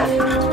Yes!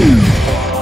Ooh.